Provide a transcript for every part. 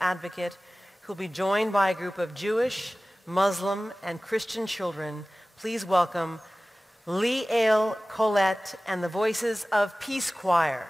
advocate who will be joined by a group of Jewish, Muslim, and Christian children. Please welcome Lee Liel Kolet and the voices of Peace Choir.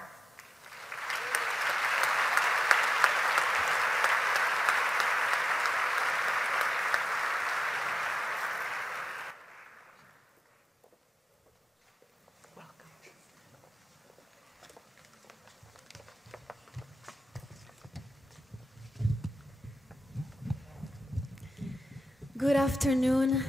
Good afternoon.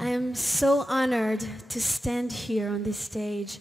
I am so honored to stand here on this stage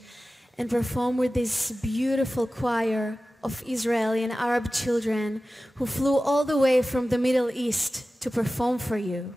and perform with this beautiful choir of Israeli and Arab children who flew all the way from the Middle East to perform for you.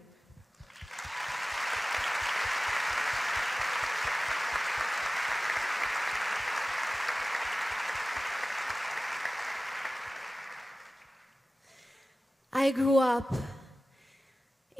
I grew up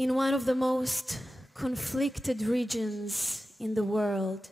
in one of the most conflicted regions in the world.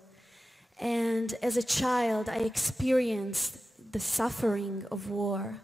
And as a child, I experienced the suffering of war.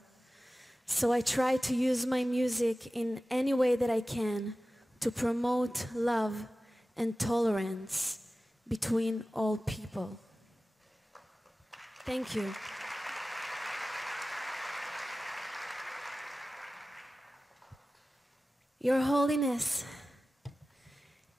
So I try to use my music in any way that I can to promote love and tolerance between all people. Thank you. Your Holiness,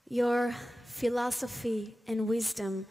your philosophy and wisdom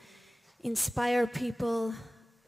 inspire people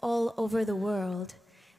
all over the world.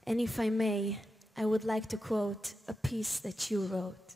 And if I may, I would like to quote a piece that you wrote.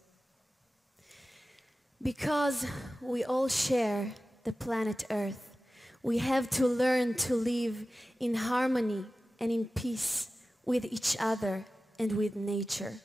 Because we all share the planet Earth, we have to learn to live in harmony and in peace with each other and with nature.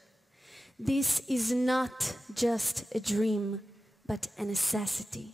This is not just a dream, but a necessity.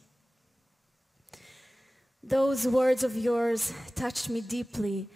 Those words of yours touched me deeply,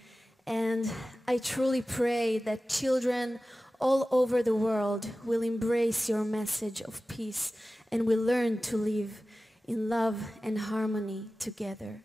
and I truly pray that children all over the world will embrace your message of peace and will learn to live in love and harmony together.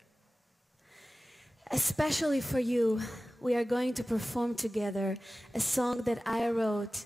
Especially for you, we are going to perform together a song that I wrote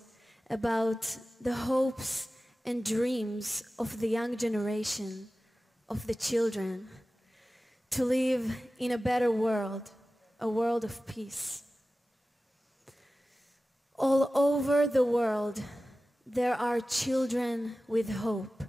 about the hopes and dreams of the young generation, of the children, to live in a better world, a world of peace. All over the world, there are children with hope,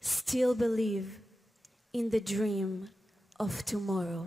still believe in the dream of tomorrow.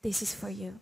This is for you.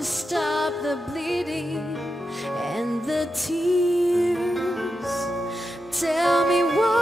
To stop the bleeding and the tears. Tell me why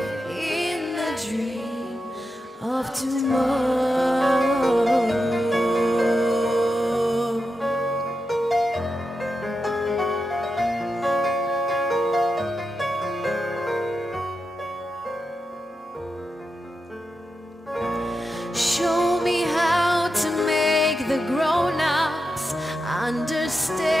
stand.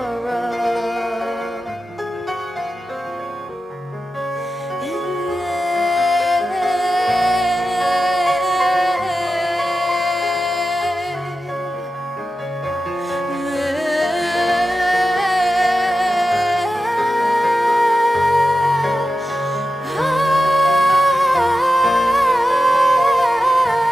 Tomorrow.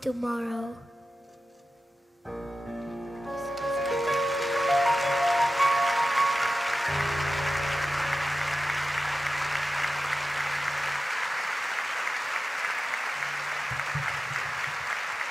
Tomorrow.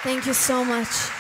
Thank you so much.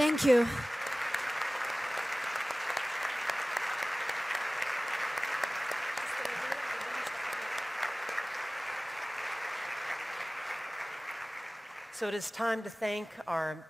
Thank you. So it is time to thank our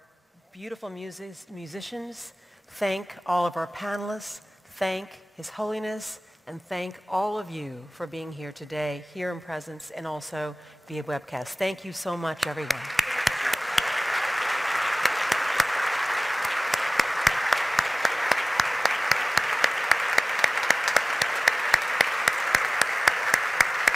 beautiful musis- musicians, thank all of our panelists, thank His Holiness, and thank all of you for being here today, here in presence, and also via webcast. Thank you so much, everyone.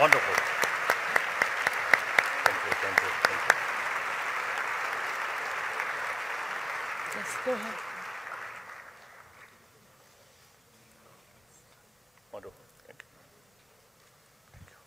Wonderful. Thank you, thank you, thank you. Yes, go ahead. Wonderful. Thank you. Thank you.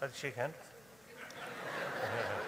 Let's shake hands.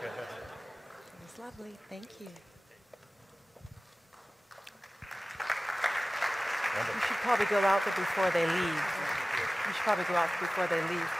It was lovely. Thank you. You should probably go out there before they leave. You should probably go out before they leave.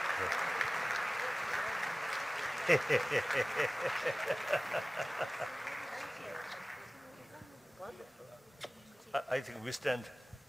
I, I think we stand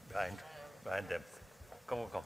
behind. behind them. Come, come, come.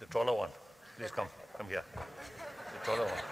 The taller one, please come, come here. The taller one.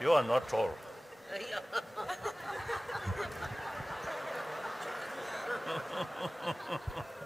You are not tall.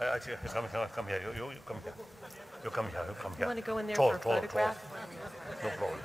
Uh, Actually, come, come, come here. You, you, you come here. You come here. You come here. You want to go in there tall, for a tall, photograph? Tall. No problem.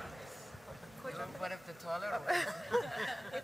What if the taller one?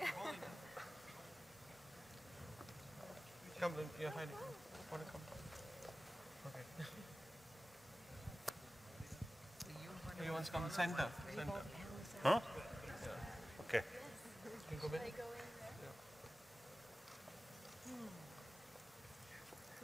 Come, you're hiding. Want to come? Okay. You want to come center? Center. Huh? Okay. Can You go back.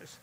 Please.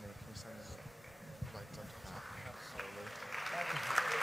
making some lights on top slowly.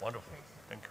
Wonderful. Thank you.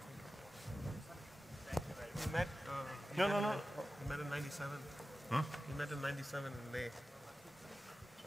We met. Uh, No, no, in no. ni- We met in '97. We met in '97 in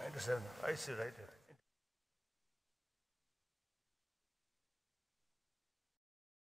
Leh. 97. I see right here.